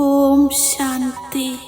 ഓം ശാന്തി.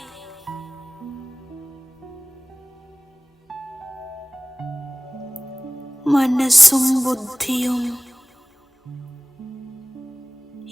മനസ്സും ബുദ്ധിയും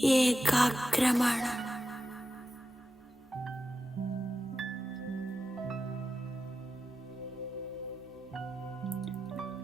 ഏകാഗ്രമാണ്.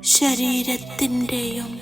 ശരീരത്തിന്റെയും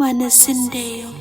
മനസ്സിന്റെയും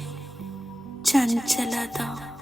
ചഞ്ചലത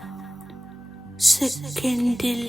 സെക്കൻഡിൽ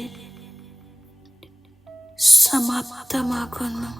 സമാപ്തമാകുന്നു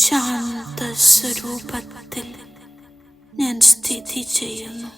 ശാന്ത സ്വരൂപത്തിൽ ഞാൻ സ്ഥിതി ചെയ്യുന്നു.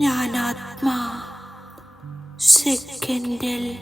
ഞാൻ ആത്മാ സെക്കൻഡിൽ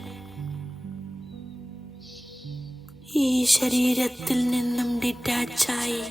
ഈ ശരീരത്തിൽ നിന്നും ഡിറ്റാച്ചായി.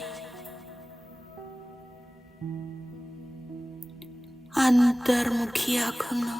അന്തർമുഖിയാക്കുന്നു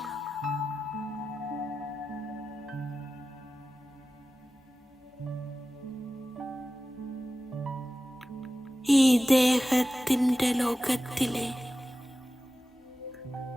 ഈ ദേഹത്തിന്റെ ലോകത്തിലെ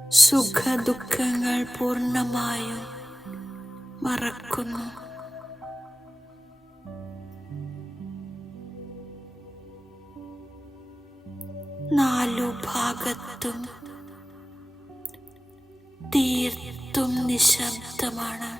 സുഖദുഃഖങ്ങൾ പൂർണമായും മറക്കുന്നു. നാലു ഭാഗത്തും തീർത്തും നിശബ്ദമാണ്.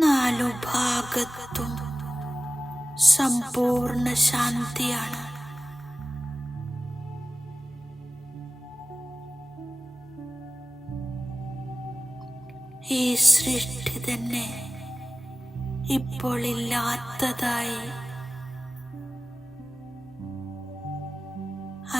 നാലു ഭാഗത്തും സമ്പൂർണ ശാന്തിയാണ്. ഈ സൃഷ്ടി തന്നെ ഇപ്പോൾ ഇല്ലാത്തതായി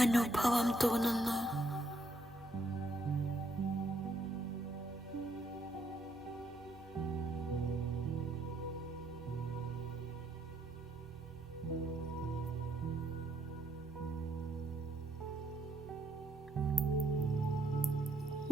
അനുഭവം തോന്നുന്നു.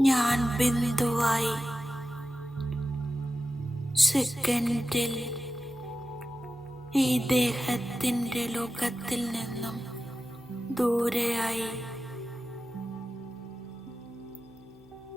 ഞാൻ ബിന്ദുവായി സെക്കൻഡിൽ ഈ ദേഹത്തിന്റെ ലോകത്തിൽ നിന്നും ദൂരെയായി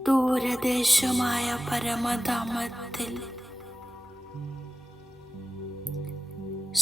ദൂരദേശമായ പരമധാമത്തിൽ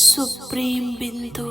സുപ്രീം ബിന്ദു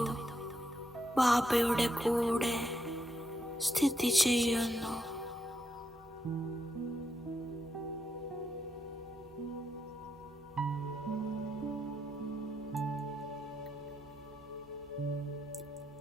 ബാബയുടെ കൂടെ സ്ഥിതി ചെയ്യുന്നു.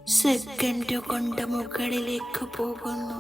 സെക്കൻഡ് കൊണ്ട് മുകളിലേക്ക് പോകുന്നു.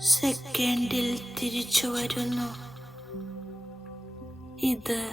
സെക്കൻഡിൽ തിരിച്ചു വരുന്നു. ഇത്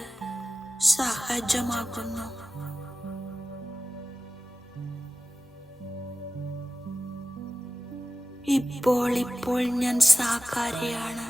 സഹജമാകുന്നു. ഇപ്പോൾ ഇപ്പോൾ ഞാൻ സാകാരിയാണ്.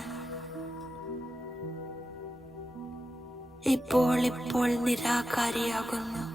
ഇപ്പോൾ ഇപ്പോൾ നിരാകാരിയാകുന്നു.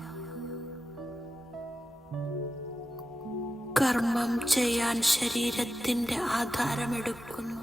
കർമ്മം ചെയ്യാൻ ശരീരത്തിന്റെ ആധാരമെടുക്കുന്നു.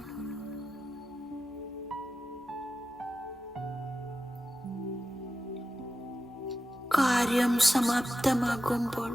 കാര്യം സമാപ്തമാകുമ്പോൾ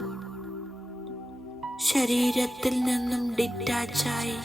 ശരീരത്തിൽ നിന്നും ഡിറ്റാച്ചായി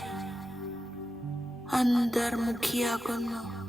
അന്തർമുഖിയാകുന്നു.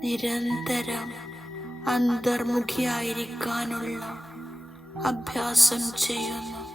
നിരന്തരം അന്തർമുഖിയായിരിക്കാനുള്ള അഭ്യാസം ചെയ്യുന്നു.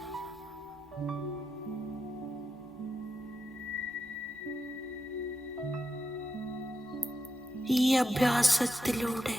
ഈ അഭ്യാസത്തിലൂടെ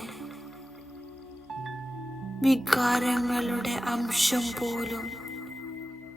വികാരങ്ങളുടെ അംശം പോലും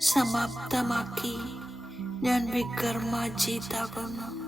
സമാപ്തമാക്കി ഞാൻ വികർമാജീതാകുന്നു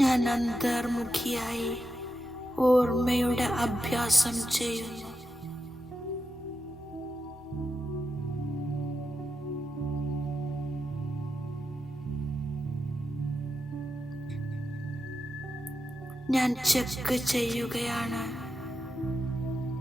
ഞാൻ അന്തർമുഖിയായി ഓർമ്മയുടെ അഭ്യാസം ചെയ്യുന്നു. ഞാൻ ചെക്ക് ചെയ്യുകയാണ്.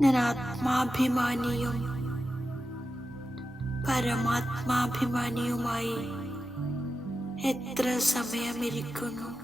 ഞാൻ ആത്മാഭിമാനിയും പരമാത്മാഭിമാനിയുമായി എത്ര സമയമിരിക്കുന്നു?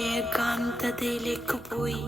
ഏകാന്തതയിലേക്ക് പോയി.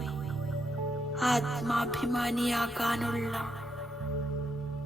ആത്മാഭിമാനിയാകാനുള്ള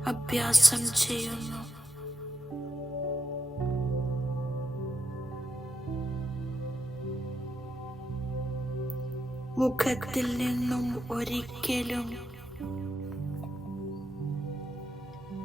അഭ്യാസം ചെയ്യുന്നു. മുഖത്തിൽ നിന്നും ഒരിക്കലും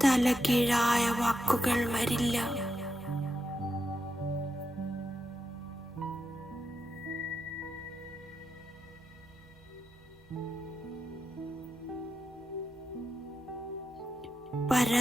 തലകീഴായ വാക്കുകൾ വരില്ല.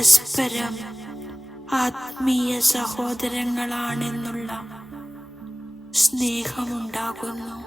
പരസ്പരം ആത്മീയ സഹോദരങ്ങളാണെന്നുള്ള സ്നേഹമുണ്ടാകുന്നു.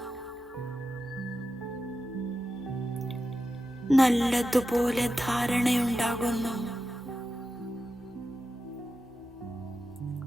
നല്ലതുപോലെ ധാരണയുണ്ടാകുന്നു.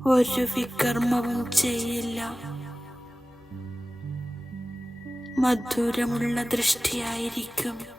ഒരു വികർമ്മവും ചെയ്യില്ല. മധുരമുള്ള ദൃഷ്ടിയായിരിക്കും.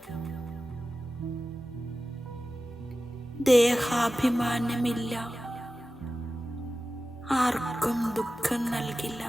ദേഹാഭിമാനമില്ല. ആർക്കും ദുഃഖം നൽകില്ല.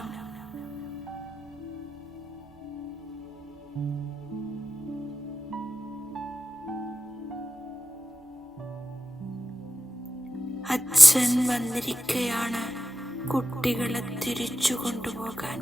അച്ഛൻ വന്നിരിക്കയാണ് കുട്ടികളെ തിരിച്ചു കൊണ്ടുപോകാൻ.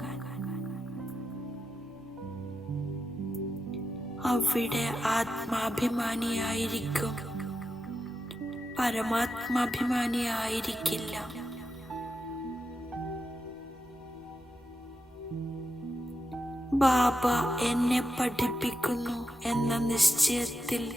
അവിടെ ആത്മാഭിമാനിയായിരിക്കും. പരമാത്മാഭിമാനിയായിരിക്കില്ല. ബാബ എന്നെ പഠിപ്പിക്കുന്നു എന്ന നിശ്ചയത്തിൽ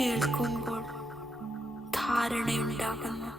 കേൾക്കുമ്പോൾ ധാരണയുണ്ടാകുന്നു.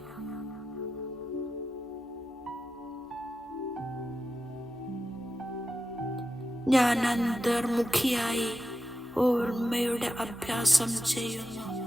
ഞാൻ അന്തർമുഖിയായി ഓർമ്മയുടെ അഭ്യാസം ചെയ്യുന്നു.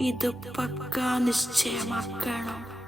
ഇത് പക്ക നിശ്ചയമാക്കണം.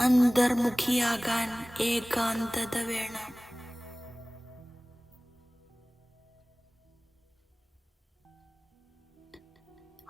അന്തർമുഖിയാകാൻ ഏകാന്തത വേണം.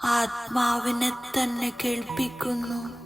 ആത്മാവിനെ തന്നെ കേൾപ്പിക്കുന്നു.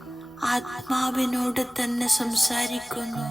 ആത്മാവിനോട് തന്നെ സംസാരിക്കുന്നു.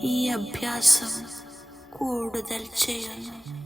ഈ അഭ്യാസം കൂടുതൽ ചെയ്യുന്നു.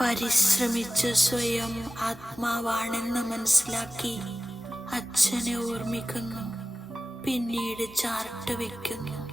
പരിശ്രമിച്ച് സ്വയം ആത്മാവാണെന്ന് മനസ്സിലാക്കി അച്ഛനെ ഓർമ്മിക്കുന്നു. പിന്നീട് ചാർട്ട് വെക്കുന്നു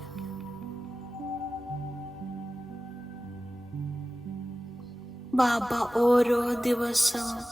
ബാബ ഓരോ ദിവസവും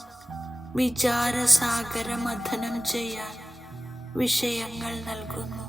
വിചാരസാഗര മഥനം ചെയ്യാൻ വിഷയങ്ങൾ നൽകുന്നു.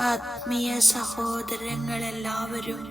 ആത്മീയ സഹോദരങ്ങളെല്ലാവരും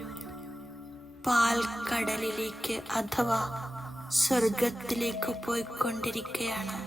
പാൽക്കടലിലേക്ക് അഥവാ സ്വർഗത്തിലേക്ക് പോയിക്കൊണ്ടിരിക്കുകയാണ്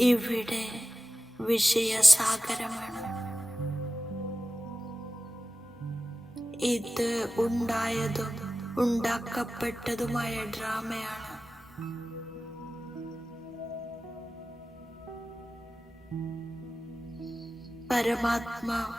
ഇവിടെ വിഷയസാഗരമാണ്. ഇത് ഉണ്ടായതും ഉണ്ടാക്കപ്പെട്ടതുമായ ഡ്രാമയാണ്. പരമാത്മ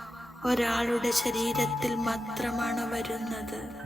ഒരാളുടെ ശരീരത്തിൽ മാത്രമാണ് വരുന്നത്.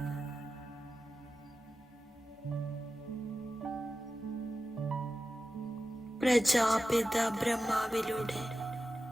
പ്രജാപിത ബ്രഹ്മാവിലൂടെ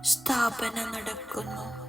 സ്ഥാപനം നടക്കുന്നു.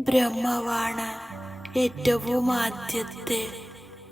ബ്രഹ്മവാണ് ഏറ്റവും ആദ്യത്തെ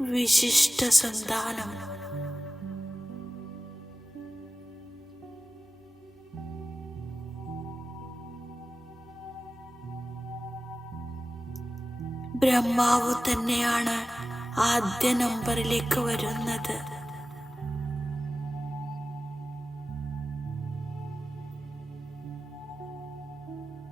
വിശിഷ്ട സന്താനം. ബ്രഹ്മാവ് തന്നെയാണ് ആദ്യ നമ്പറിലേക്ക് വരുന്നത്.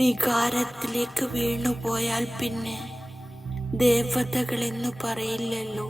വികാരത്തിലേക്ക് വീണുപോയാൽ പിന്നെ ദേവതകളെന്ന് പറയില്ലല്ലോ.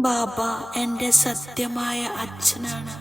ബാബ എന്റെ സത്യമായ അച്ഛനാണ്.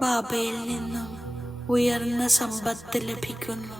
ബാബയിൽ നിന്നും ഉയർന്ന സമ്പത്ത് ലഭിക്കുന്നു.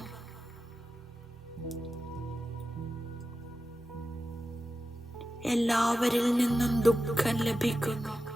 എല്ലാവരിൽ നിന്നും ദുഃഖം ലഭിക്കുന്നു.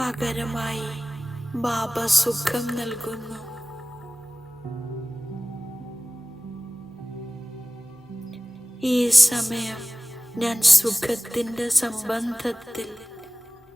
പകരമായി ബാബ സുഖം നൽകുന്നു. ഈ സമയം ഞാൻ സുഖത്തിന്റെ സംബന്ധത്തിൽ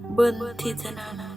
ബന്ധിതനാണ്.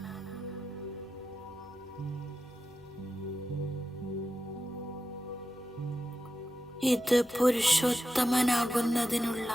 ഇത് പുരുഷോത്തമനാകുന്നതിനുള്ള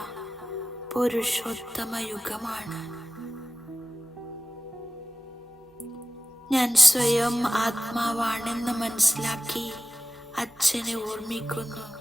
പുരുഷോത്തമ യുഗമാണ്. ഞാൻ സ്വയം ആത്മാവാണെന്ന് മനസ്സിലാക്കി അച്ഛനെ ഓർമ്മിക്കുന്നു.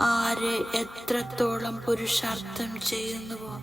ആര് എത്രത്തോളം പുരുഷാർത്ഥം ചെയ്യുന്നുവോ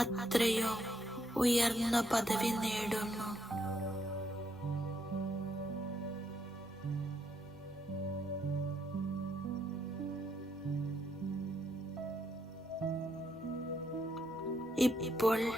അത്രയോ ഉയർന്ന പദവി നേടുന്നു. ഇപ്പോൾ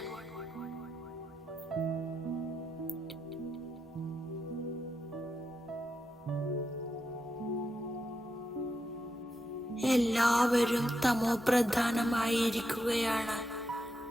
എല്ലാവരും തമോ പ്രധാനമായിരിക്കുകയാണ്.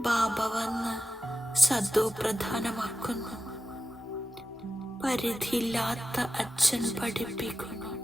ബാബ വന്ന് സദോ പ്രധാനമാക്കുന്നു. പരിധിയില്ലാത്ത അച്ഛൻ പഠിപ്പിക്കുന്നു.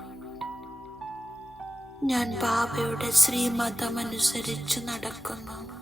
ഞാൻ ബാബയുടെ ശ്രീമതമനുസരിച്ച് നടക്കുന്നു.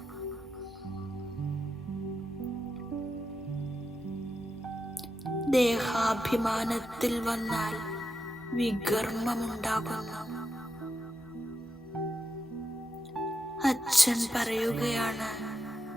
ദേഹാഭിമാനത്തിൽ വന്നാൽ വികർമ്മമുണ്ടാകുന്നു. അച്ഛൻ പറയുകയാണ്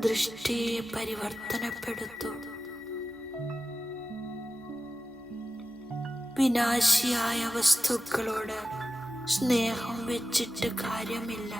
ദൃഷ്ടിയെ പരിവർത്തനപ്പെടുത്തു. വിനാശിയായ വസ്തുക്കളോട് സ്നേഹം വെച്ചിട്ട് കാര്യമില്ല.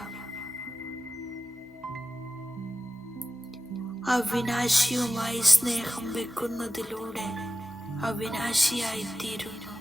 അവിനാശിയുമായി സ്നേഹം വെക്കുന്നതിലൂടെ അവിനാശിയായിത്തീരുന്നു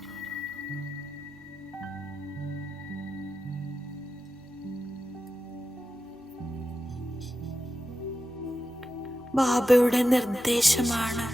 ബാബയുടെ നിർദ്ദേശമാണ്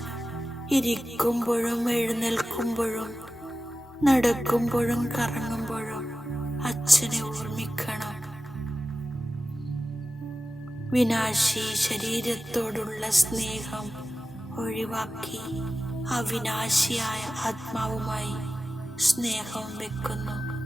ഇരിക്കുമ്പോഴും എഴുന്നേൽക്കുമ്പോഴും നടക്കുമ്പോഴും കറങ്ങുമ്പോഴും അച്ഛനെ ഓർമ്മിക്കണം. വിനാശി ശരീരത്തോടുള്ള സ്നേഹം ഒഴിവാക്കി. അവിനാശിയായ ആത്മാവുമായി സ്നേഹം വെക്കുന്നു.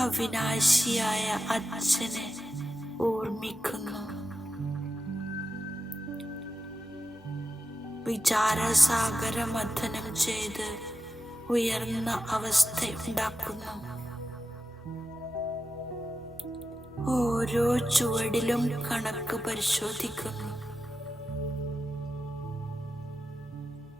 അവിനാശിയായ അച്ഛനെ ഓർമ്മിക്കുന്നു. വിചാരസാഗര മഥനം ചെയ്ത് ഉയർന്ന അവസ്ഥ ഉണ്ടാക്കുന്നു. ഓരോ ചുവടിലും കണക്ക് പരിശോധിക്കുന്നു.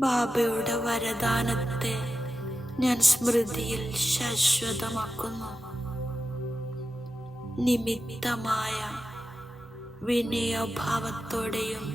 ബാബയുടെ വരദാനത്തെ ഞാൻ സ്മൃതിയിൽ ശാശ്വതമാക്കുന്നു. നിമിത്തമായ വിനയഭാവത്തോടെയും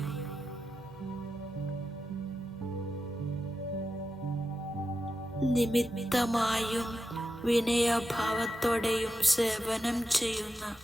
നിമിത്തമായും വിനയഭാവത്തോടെയും സേവനം ചെയ്യുന്ന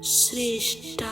ശ്രേഷ്ഠ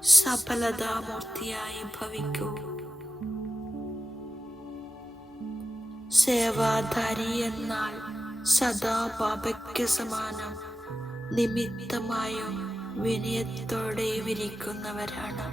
സഫലതാമൂർത്തിയായി ഭവിക്കൂ. സേവാധാരി എന്നാൽ സദാ ബാബയ്ക്ക് സമാനം. നിമിത്തമായും വിനയത്തോടെയും ഇരിക്കുന്നവരാണ്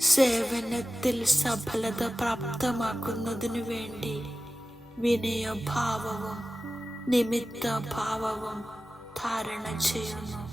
സേവനത്തിൽ സഫലത പ്രാപ്തമാക്കുന്നതിനു വേണ്ടി വിനയഭാവവും നിമിത്തഭാവവും ധാരണ ചെയ്യുന്നു.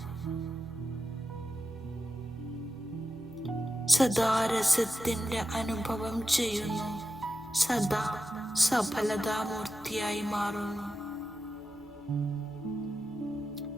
സദാ രസത്തിന്റെ അനുഭവം ചെയ്യുന്നു. സദാ സഫലതാമൂർത്തിയായി മാറുന്നു.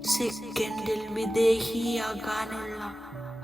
സെക്കൻഡിൽ വിദേഹിയാകാനുള്ള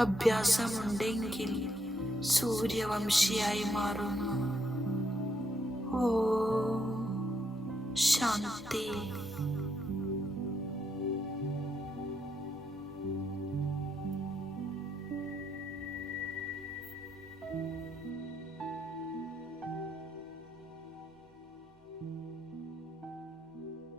അഭ്യാസമുണ്ടെങ്കിൽ സൂര്യവംശിയായി മാറുന്നു. ഓ ശാന്തി.